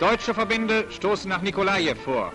Deutsche Verbände stoßen nach Nikolajew vor.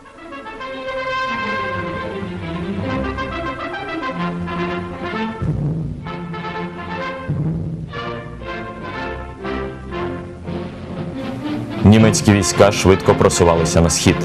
Німецькі війська швидко просувалися на схід.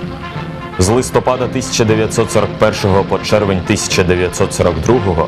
З листопада 1941 по червень 1942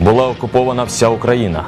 була окупована вся Україна: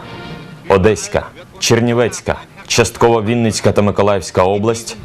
Одеська, Чернівецька, частково Вінницька та Миколаївська область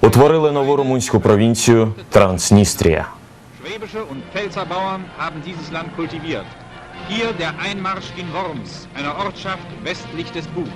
утворили нову румунську провінцію Трансністрія. Schwäbische und Pfälzer Bauern haben dieses Land kultiviert. Hier der Einmarsch in Worms, einer Ortschaft westlich des Bug.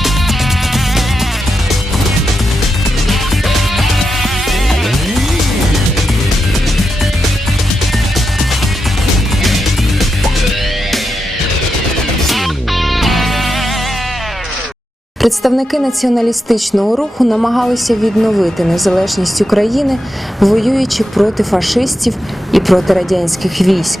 Представники націоналістичного руху намагалися відновити незалежність України, воюючи проти фашистів і проти радянських військ.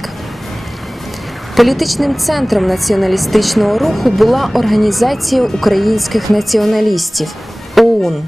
Політичним центром націоналістичного руху була Організація українських націоналістів ОУН.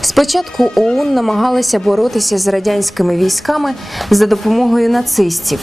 Спочатку ОУН намагалася боротися з радянськими військами за допомогою нацистів,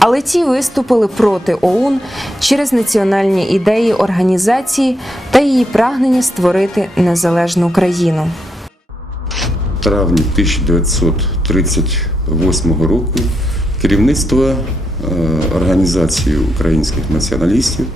але ті виступили проти ОУН через національні ідеї організації та її прагнення створити незалежну Україну. В травні 1938 року керівництво е, організації українських націоналістів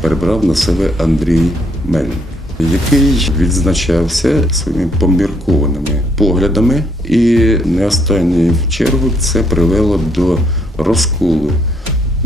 перебрав на себе Андрій Мельник, який відзначався своїми поміркованими поглядами, і не останню чергу це привело до розколу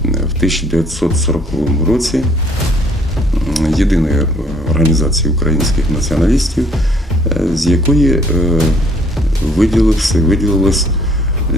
е, в 1940 році єдиної е, організації українських націоналістів, е, з якої виділився, виділилось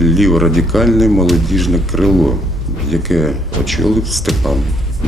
ліворадикальне молодіжне крило, яке очолив Степан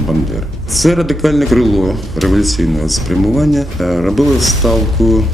Бандера. Це радикальне крило революційного спрямування робило ставку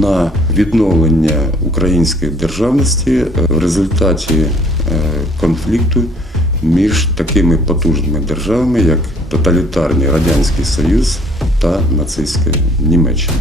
на відновлення української державності в результаті конфлікту між такими потужними державами, як тоталітарний Радянський Союз та нацистська Німеччина.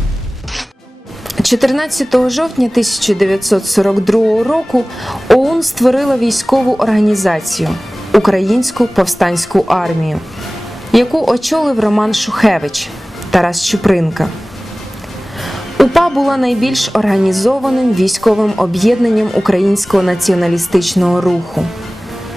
14 жовтня 1942 року ОУН створила військову організацію Українську повстанську армію, яку очолив Роман Шухевич Тарас Чупринка. УПА була найбільш організованим військовим об'єднанням українського націоналістичного руху.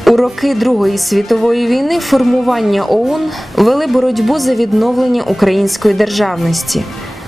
У роки Другої світової війни формування ОУН вели боротьбу за відновлення української державності,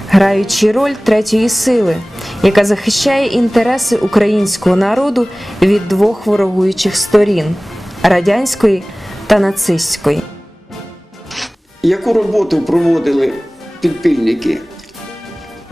граючи роль третьої сили, яка захищає інтереси українського народу від двох ворогуючих сторін радянської та нацистської. яку роботу проводили підпільники.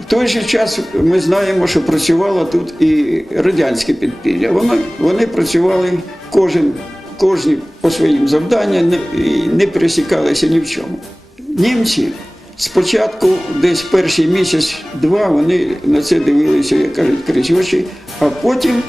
В той же час ми знаємо, що працювало тут і радянське підпілля. Вони, вони працювали кожен, кожен по своїм завданням і не пересікалися ні в чому. Німці спочатку, десь перший місяць-два, вони на це дивилися, як кажуть, крізь очі, а потім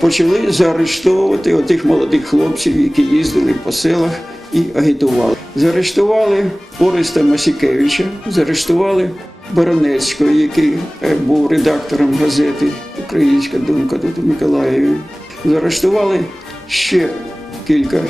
почали заарештовувати отих молодих хлопців, які їздили по селах і агітували. Заарештували Ореста Масікевича, заарештували Баранецького, який е, був редактором газети Українська думка тут у Миколаєві. Заарештували ще кілька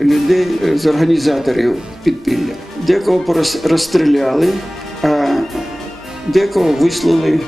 людей е, з організаторів підпілля. Декого розстріляли, а декого вислали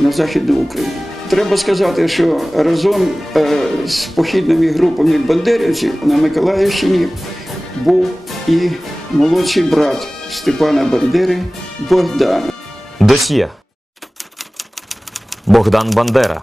на Західну Україну. Треба сказати, що разом е, з похідними групами бандерівців на Миколаївщині був і молодший брат Степана Бандери Богдан. Досьє. Богдан Бандера.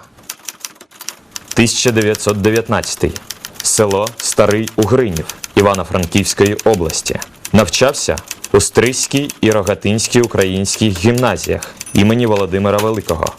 1919. Село Старий Угринів Івано-Франківської області. Навчався у Стрийській і Рогатинській українських гімназіях імені Володимира Великого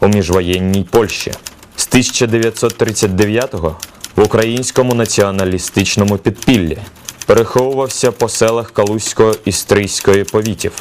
у міжвоєнній Польщі. З 1939-го в українському націоналістичному підпіллі переховувався по селах Калузького і Стрийської повітів.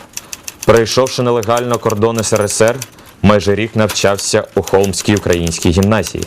Перейшовши нелегально кордон СРСР, майже рік навчався у Холмській українській гімназії.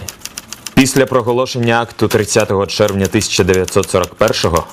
Після проголошення акту 30 червня 1941-го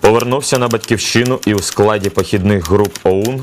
повернувся на батьківщину і у складі похідних груп ОУН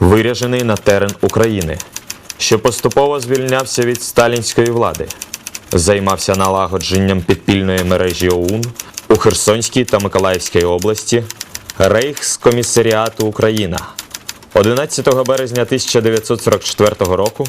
виряжений на терен України, що поступово звільнявся від сталінської влади, займався налагодженням підпільної мережі ОУН у Херсонській та Миколаївській області, Рейхскомісаріату Україна. 11 березня 1944 року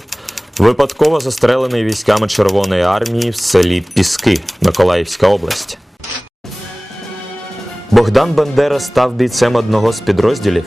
випадково застрелений військами Червоної армії в селі Піски, Миколаївська область. Богдан Бандера став бійцем одного з підрозділів,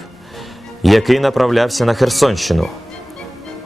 який направлявся на Херсонщину.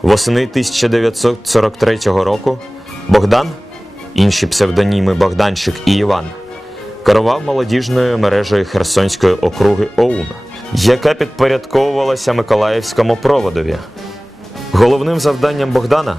Восени 1943 року Богдан, інші псевдоніми Богданчик і Іван, керував молодіжною мережею Херсонської округи ОУН, яка підпорядковувалася Миколаївському проводові. Головним завданням Богдана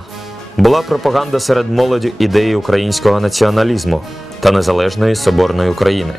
була пропаганда серед молоді ідеї українського націоналізму та незалежної соборної України.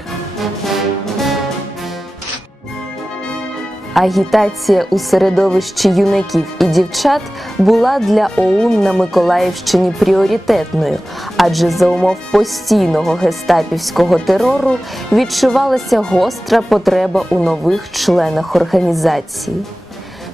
Агітація у середовищі юнаків і дівчат була для ОУН на Миколаївщині пріоритетною, адже за умов постійного гестапівського терору відчувалася гостра потреба у нових членах організації.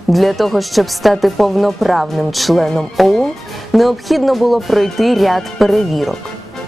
Для того, щоб стати повноправним членом ОУН, необхідно було пройти ряд перевірок.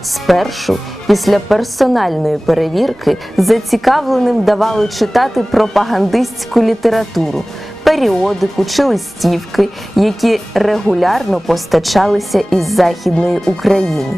Спершу, після персональної перевірки, зацікавленим давали читати пропагандистську літературу, періодику чи листівки, які регулярно постачалися із Західної України.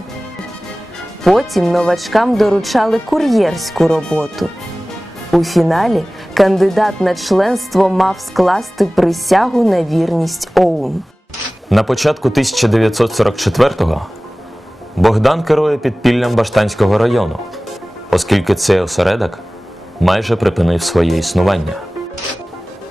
Потім новачкам доручали кур'єрську роботу. У фіналі кандидат на членство мав скласти присягу на вірність ОУН. На початку 1944-го Богдан керує підпіллям Баштанського району, оскільки цей осередок майже припинив своє існування.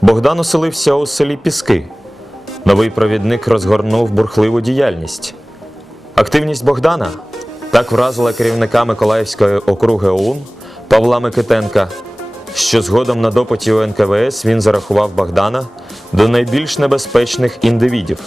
Богдан оселився у селі Піски. Новий провідник розгорнув бурхливу діяльність. Активність Богдана так вразила керівника Миколаївської округи ОУН Павла Микитенка, що згодом на допиті у НКВС він зарахував Богдана до найбільш небезпечних індивідів,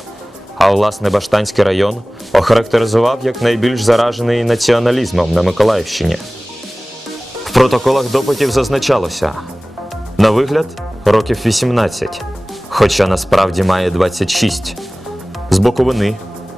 а власне Баштанський район охарактеризував як найбільш заражений націоналізмом на Миколаївщині. В протоколах допитів зазначалося на вигляд років 18, хоча насправді має 26. З боковини,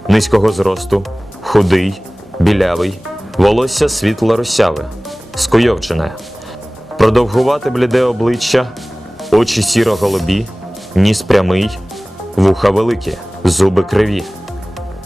низького зросту, худий, білявий, волосся світло росяве, скуйовджене, продовгувате бліде обличчя, очі сіро-голубі, ніс прямий, вуха великі, зуби криві.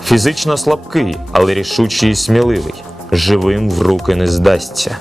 Фізично слабкий, але рішучий і сміливий, живим в руки не здасться.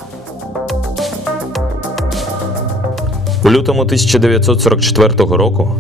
У лютому 1944 року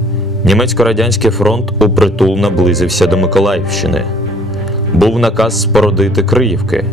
німецько-радянський фронт упритул наблизився до Миколаївщини. Був наказ спорудити Криївки,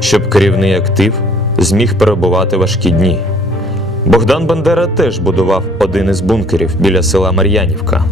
щоб керівний актив зміг перебувати важкі дні. Богдан Бандера теж будував один із бункерів біля села Мар'янівка.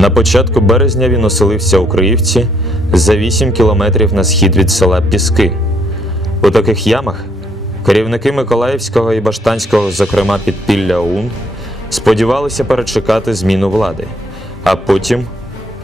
На початку березня він оселився у Криївці за 8 кілометрів на схід від села Піски. У таких ямах керівники Миколаївського і Баштанського, зокрема підпілля ОУН, сподівалися перечекати зміну влади, а потім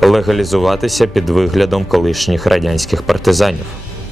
легалізуватися під виглядом колишніх радянських партизанів.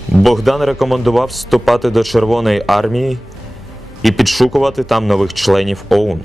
Богдан рекомендував вступати до Червоної армії і підшукувати там нових членів ОУН.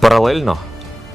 Паралельно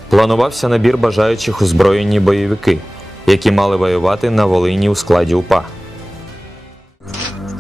планувався набір бажаючих у збройні бойовики, які мали воювати на Волині у складі УПА.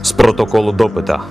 З протоколу допита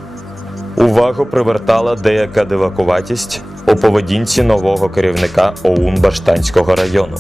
увагу привертала деяка дивакуватість у поведінці нового керівника ОУН Баштанського району.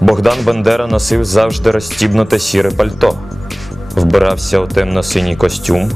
Богдан Бендера носив завжди розстібнуте сіре пальто, вбирався у темно-синій костюм,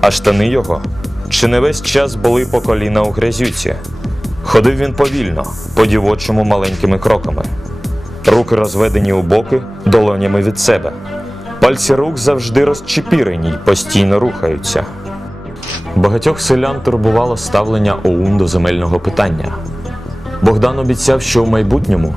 а штани його чи не весь час були по коліна у грязюці. Ходив він повільно, по-дівочому маленькими кроками. Руки розведені у боки долонями від себе. Пальці рук завжди розчепірені й постійно рухаються. Багатьох селян турбувало ставлення ОУН до земельного питання. Богдан обіцяв, що у майбутньому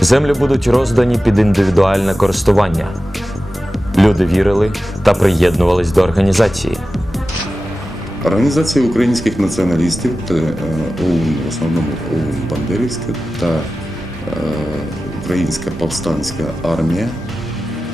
землі будуть роздані під індивідуальне користування. Люди вірили та приєднувались до організації. Організація українських націоналістів, е, ОУН, в основному ОУН Бандерівська та е, Українська повстанська армія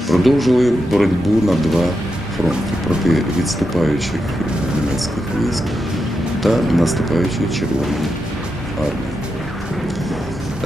продовжили боротьбу на два фронти проти відступаючих німецьких військ та наступаючої Червоної армії.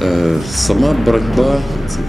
Е, Сама боротьба цих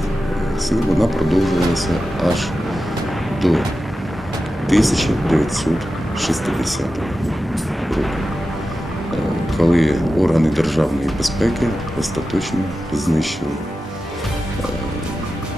сил вона продовжувалася аж до 1960 року, коли органи державної безпеки остаточно знищили е,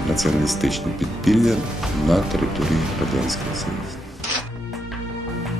націоналістичне підпілля на території Радянського Союзу.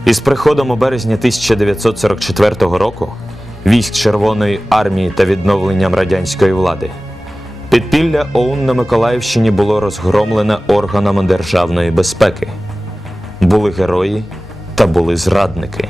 Із приходом у березні 1944 року військ Червоної армії та відновленням радянської влади підпілля ОУН на Миколаївщині було розгромлене органами державної безпеки. Були герої та були зрадники.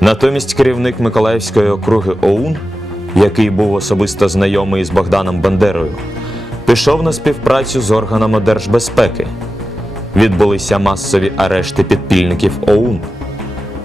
Натомість керівник Миколаївської округи ОУН, який був особисто знайомий з Богданом Бандерою, пішов на співпрацю з органами держбезпеки. Відбулися масові арешти підпільників ОУН.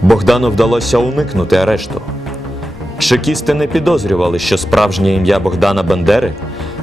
Богдану вдалося уникнути арешту. Чекісти не підозрювали, що справжнє ім'я Богдана Бандери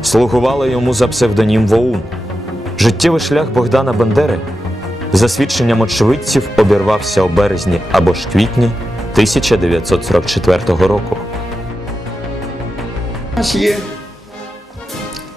слугувало йому за псевдонім в ОУН. Життєвий шлях Богдана Бандери, за свідченням очевидців, обірвався у березні або ж квітні 1944 року. У нас є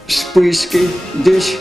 списки десь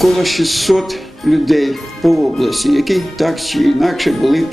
коло 600 людей по області, які так чи інакше були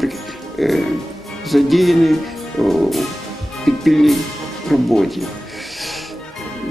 е, задіяні у підпільній роботі.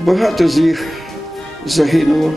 Багато з них загинуло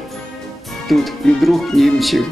тут від рук німців,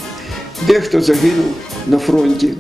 дехто загинув на фронті,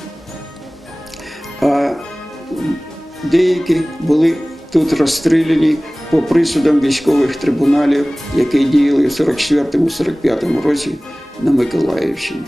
деякі були тут розстріляні по присудам військових трибуналів, які діяли в 44-45 році на Миколаївщині.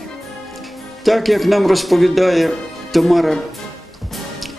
Так як нам розповідає Тамара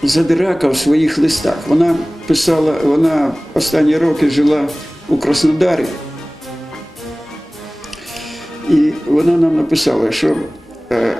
Задирака в своїх листах, вона писала, вона останні роки жила у Краснодарі. І вона нам написала, що е,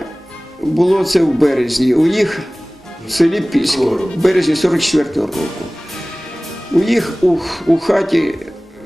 було це в березні. У їх в селі Піски, в березні 44-го року. У їх у, у хаті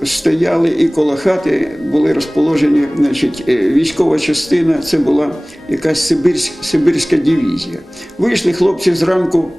стояли і коло хати були розположені значить, е, військова частина, це була якась сибирська, сибирська дивізія. Вийшли хлопці зранку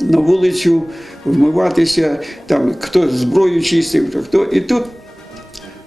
на вулицю вмиватися, там хто зброю чистив, то хто. І тут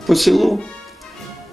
по селу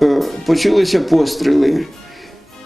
е, почулися постріли.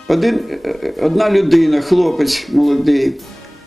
Один, е, одна людина, хлопець молодий,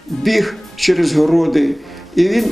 біг через городи, і він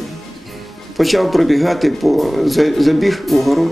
почав пробігати по забіг у город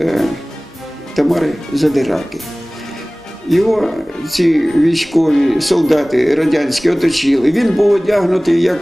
е, Тамари Задираки. Його ці військові солдати радянські оточили. Він був одягнутий, як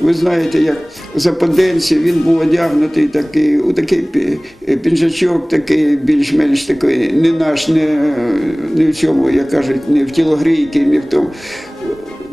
ви знаєте, як западенці, він був одягнутий такий, у такий пі- піджачок, такий більш-менш такий, не наш, не, не в цьому, як кажуть, не в тілогрійки, не в тому.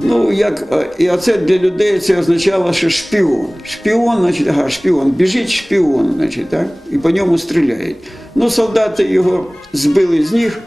Ну, як, е, і оце для людей це означало, що шпіон. Шпіон, значить, ага, шпіон, біжить шпіон, значить, так? і по ньому стріляють. Ну, солдати його збили з ніг,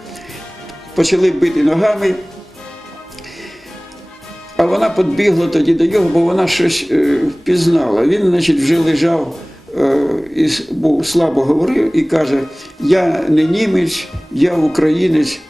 почали бити ногами. А вона підбігла тоді до нього, бо вона щось е, впізнала. Він, значить, вже лежав е, і був слабо говорив і каже: Я не німець, я українець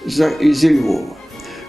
зі Львова.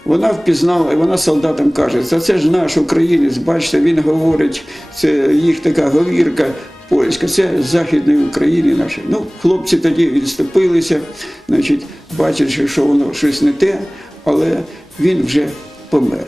Вона впізнала, і вона солдатам каже, це, це ж наш українець, бачите, він говорить, це їх така говірка польська, це з Західної України наші. Ну, хлопці тоді відступилися, значить, бачачи, що воно щось не те, але він вже помер.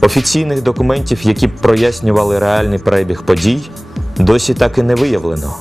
Офіційних документів, які б прояснювали реальний перебіг подій, досі так і не виявлено.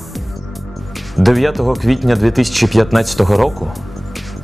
9 квітня 2015 року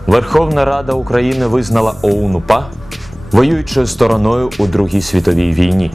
Верховна Рада України визнала ОУН УПА воюючою стороною у Другій світовій війні.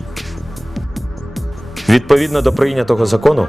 Відповідно до прийнятого закону,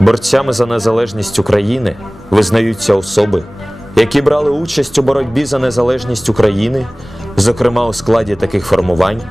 борцями за незалежність України визнаються особи, які брали участь у боротьбі за незалежність України, зокрема у складі таких формувань,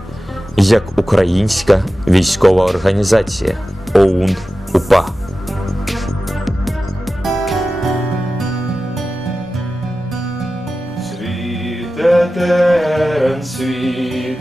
як Українська військова організація ОУН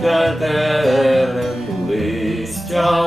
світе терен, листя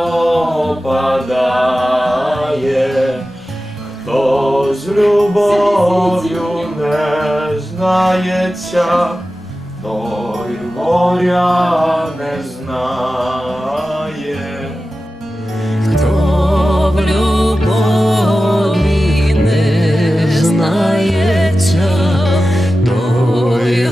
опадає, хто з любов'ю не знається, той горя не знає.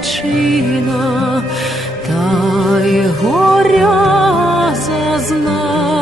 дівчина, та й горя зазнала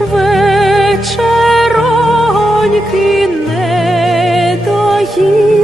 вечероньки не доїла.